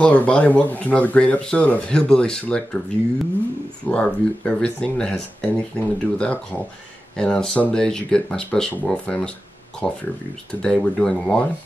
Hello everybody and welcome to another great episode of Hillbilly Select Reviews where I review everything that has anything to do with alcohol and on Sundays you get my special world famous coffee reviews. Today we're doing wine,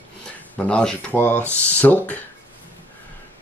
Menage a Trois Silk.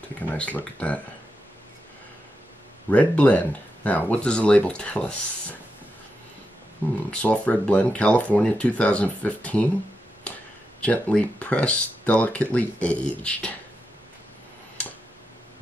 Take a nice look at that. Red blend. Now what does the label tell us? Hmm, soft red blend, California 2015. Gently pressed, delicately aged.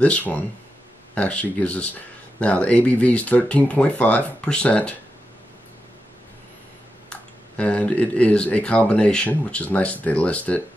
This one actually gives us, now the ABV is 13.5%, and it is a combination, which is nice that they list it,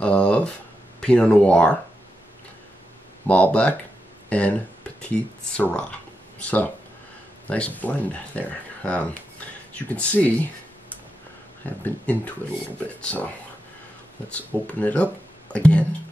of Pinot Noir, Malbec, and Petite Sirah. So, nice blend there. Um, as you can see, I have been into it a little bit, so let's open it up again.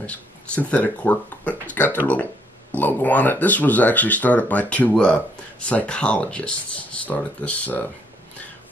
Nice synthetic cork, but it's got their little logo on it. This was actually started by two uh, psychologists. Started this uh,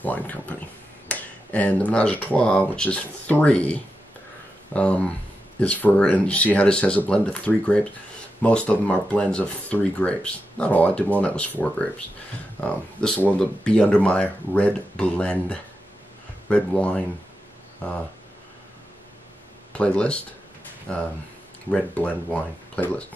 wine company, and the Menage a Trois, which is three, um, is for. And you see how this has a blend of three grapes. Most of them are blends of three grapes. Not all. I did one that was four grapes. Um, this will be under my red blend, red wine uh, playlist um, red blend wine playlist,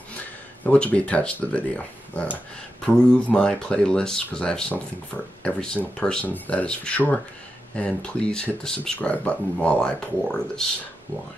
which will be attached to the video. Uh, peruse my playlist because I have something for every single person, that is for sure. And please hit the subscribe button while I pour this wine.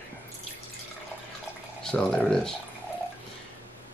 So there it is.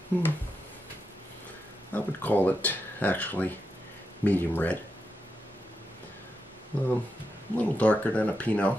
Hmm. I would call it actually medium red. Um, a little darker than a Pinot,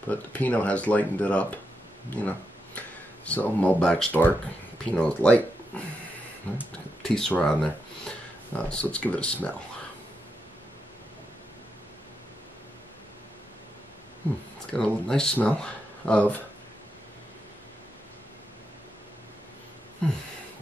but the Pinot has lightened it up, you know. So Malbec's dark, Pinot's light. Right? Teeth around there. Uh, so let's give it a smell. Hmm, it's got a nice smell of hmm,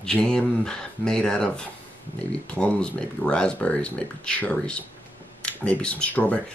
jam made out of maybe plums, maybe raspberries, maybe cherries, maybe some strawberry.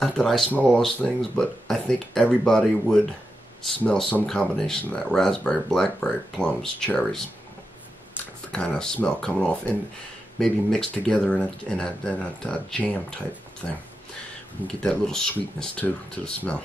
Not that I smell those things, but I think everybody would smell some combination of that raspberry, blackberry, plums, cherries. It's the kind of smell coming off and maybe mixed together in a, in a, in a, a jam type thing. You can get that little sweetness too to the smell.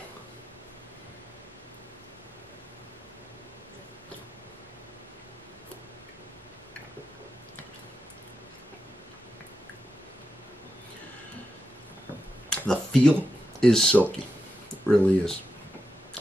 The feel is silky. It really is.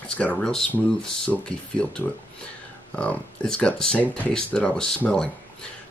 It's got a real smooth, silky feel to it. Um, it's got the same taste that I was smelling.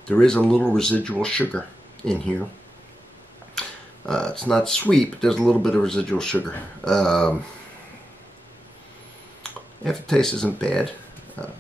There is a little residual sugar in here. Uh, it's not sweet, but there's a little bit of residual sugar. Um, aftertaste isn't bad. Uh,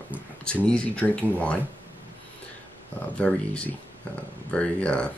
it's an easy drinking wine. Uh, very easy. Uh, very uh,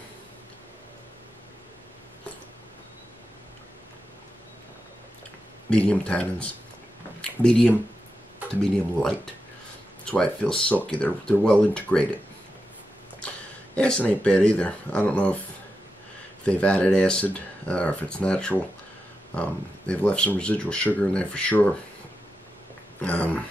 medium tannins medium to medium light. That's why it feels silky. They're they're well integrated. Acid ain't bad either. I don't know if, if they've added acid uh, or if it's natural. Um, they've left some residual sugar in there for sure. Um,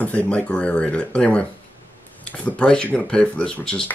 if they micro aerated it. But anyway, for the price you're going to pay for this, which is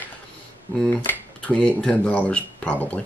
mm, between eight and ten dollars probably.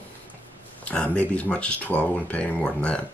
Uh, maybe as much as 12 I wouldn't pay any more than that.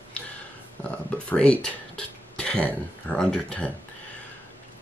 Uh, but for 8 to 10 or under 10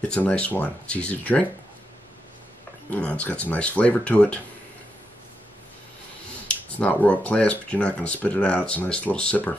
it's a nice one it's easy to drink. Uh, it's got some nice flavor to it. It's not world class but you're not going to spit it out. It's a nice little sipper.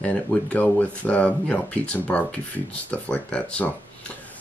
And it would go with uh, you know pizza and barbecue food and stuff like that. So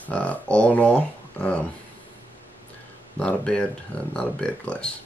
uh, all in all um, not a bad uh, not a bad glass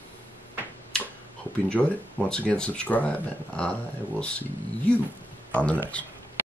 Hope you enjoyed it. Once again, subscribe, and I will see you on the next.